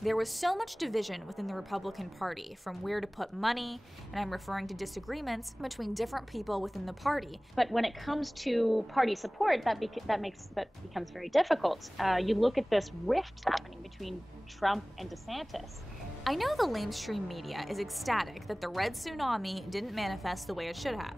There was so much division within the Republican Party from where to put money, and I'm referring to disagreements between different people within the party. But when it comes to party support, that bec- that makes that becomes very difficult. Uh, you look at this rift happening between Trump and DeSantis. I know the lamestream media is ecstatic that the red tsunami didn't manifest the way it should have.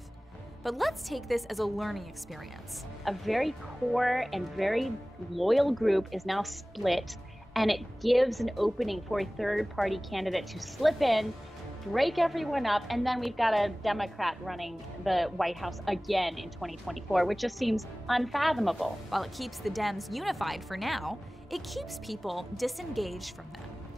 But let's take this as a learning experience. A very core and very loyal group is now split and it gives an opening for a third party candidate to slip in, break everyone up, and then we've got a Democrat running the White House again in 2024, which just seems unfathomable. While it keeps the Dems unified for now, it keeps people disengaged from them.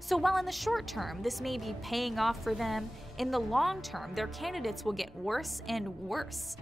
So while in the short term this may be paying off for them, in the long term their candidates will get worse and worse.